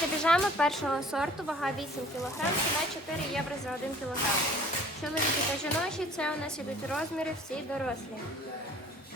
Це піжама першого сорту, вага 8 кг, ціна 4 євро за 1 кг. Чоловіки та жіночі, це у нас ідуть розміри всі дорослі.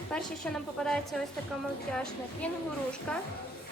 Перше, що нам попадається, ось така мультяшна кінгурушка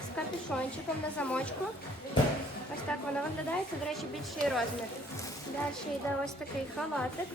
з капюшончиком на замочку. Ось так вона виглядає, це, до речі, більший розмір. Далі йде ось такий халатик.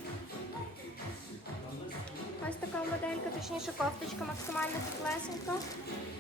Ось така моделька, точніше кофточка максимально теплесенька.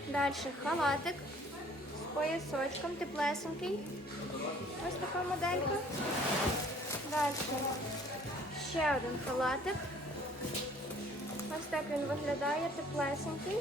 Далі халатик поясочком теплесенький. Ось така моделька. Далі ще один халатик. Ось так він виглядає, теплесенький.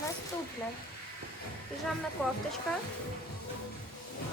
Наступне піжамна кофточка.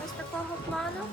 Ось такого плану.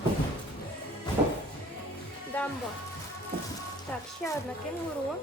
Дамбо. Так, ще одна кенгуру.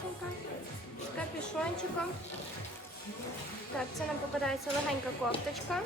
Теплесенька, з капюшончиком. Так, це нам попадається легенька кофточка.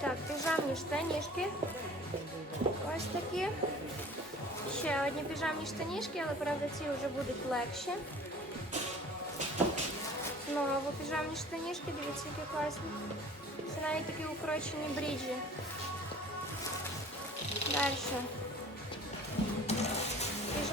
Так, піжамні штанішки. Ось такі. Ще одні піжамні штанішки, але правда ці вже будуть легші. Знову піжамні штанішки, дивіться, які класні. Це навіть такі укорочені бріджі. Далі.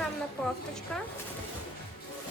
Піжамна кофточка.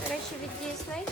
До речі, від Disney.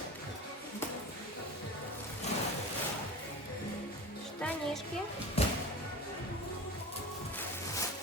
Штанішки.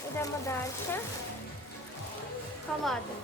Йдемо далі. Халатик.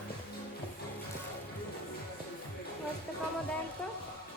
Ось така моделька.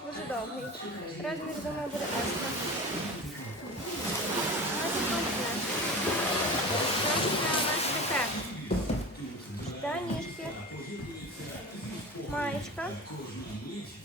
Дуже довгий. Розмір, думаю, буде екстра. Маєчка.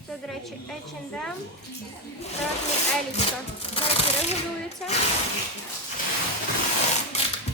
Це, до речі, H&M. Розмір елічка. Знаєте, регулюється.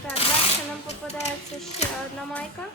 Так, далі нам попадається ще одна майка.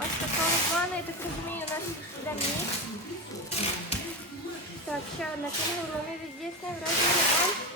Ось такого плану, я так розумію, у нас йде мікс. Так, ще одна кінгуру від Disney в розмірі.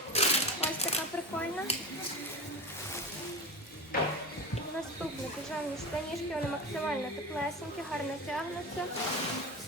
Штанішки, вони максимально теплесенькі, гарно тягнуться.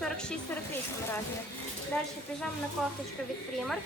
46-48 розмір. Далі піжамна кофточка від Primark.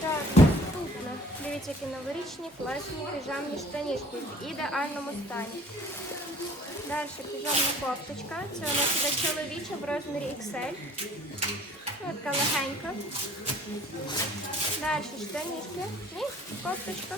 Так, наступно. Дивіться, які новорічні, класні піжамні штанішки в ідеальному стані. Далі піжамна кофточка. Це у нас іде чоловіча в розмірі XL. Ось така легенька. Далі штанішки. І кофточка.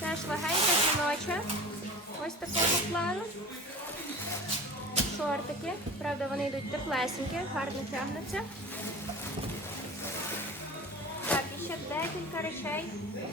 Теж легенька, жіноча. Ось такого плану. Шортики. Правда, вони йдуть теплесенькі, гарно тягнуться. Декілька речей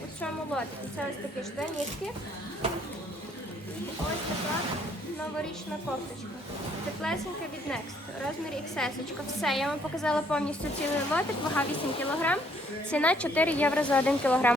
у цьому лотику. Це ось такі штанішки. І ось така новорічна кофточка. Теплесенька від Next. Розмір XS. Все, я вам показала повністю цілий лотик, вага 8 кг. Ціна 4 євро за 1 кг.